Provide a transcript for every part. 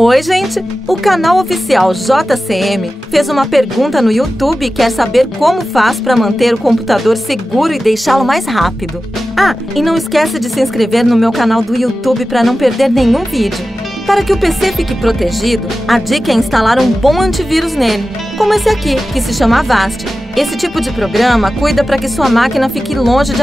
Oi, gente! O canal oficial JCM fez uma pergunta no YouTube e quer saber como faz para manter o computador seguro e deixá-lo mais rápido. Ah, e não esquece de se inscrever no meu canal do YouTube para não perder nenhum vídeo. Para que o PC fique protegido, a dica é instalar um bom antivírus nele, como esse aqui, que se chama Avast. Esse tipo de programa cuida para que sua máquina fique longe de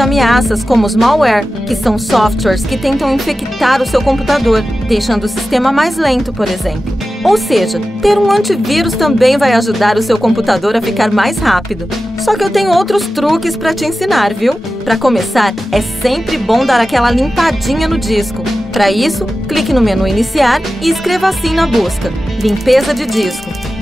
ameaças como os malware, que são softwares que tentam infectar o seu computador, deixando o sistema mais lento, por exemplo. Ou seja, ter um antivírus também vai ajudar o seu computador a ficar mais rápido. Só que eu tenho outros truques para te ensinar, viu? Para começar, é sempre bom dar aquela limpadinha no disco. Para isso, clique no menu Iniciar e escreva assim na busca: Limpeza de disco.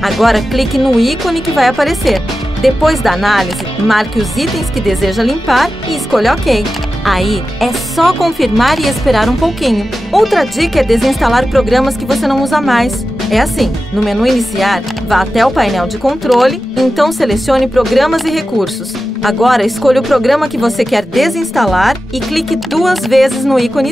Agora clique no ícone que vai aparecer. Depois da análise, marque os itens que deseja limpar e escolha OK. Aí é só confirmar e esperar um pouquinho. Outra dica é desinstalar programas que você não usa mais. É assim, no menu Iniciar, vá até o painel de controle, então selecione Programas e Recursos. Agora escolha o programa que você quer desinstalar e clique duas vezes no ícone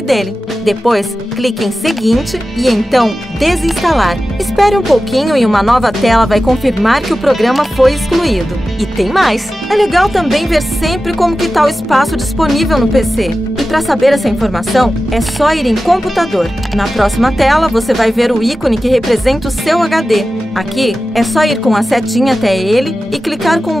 dele. Depois, clique em Seguinte e então Desinstalar. Espere um pouquinho e uma nova tela vai confirmar que o programa foi excluído. E tem mais! É legal também ver sempre como que está o espaço disponível no PC. E para saber essa informação, é só ir em Computador. Na próxima tela, você vai ver o ícone que representa o seu HD. Aqui, é só ir com a setinha até ele e clicar com o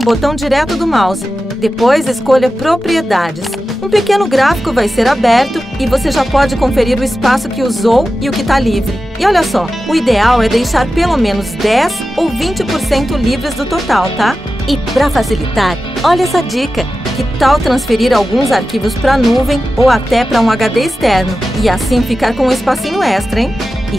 botão direto do mouse. Depois, escolha Propriedades. Um pequeno gráfico vai ser aberto e você já pode conferir o espaço que usou e o que está livre. E olha só, o ideal é deixar pelo menos 10 ou 20% livres do total, tá? E para facilitar, olha essa dica. Que tal transferir alguns arquivos para a nuvem ou até para um HD externo e assim ficar com um espacinho extra, hein? E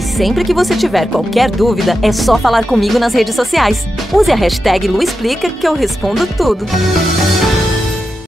sempre que você tiver qualquer dúvida, é só falar comigo nas redes sociais. Use a hashtag LuExplica que eu respondo tudo.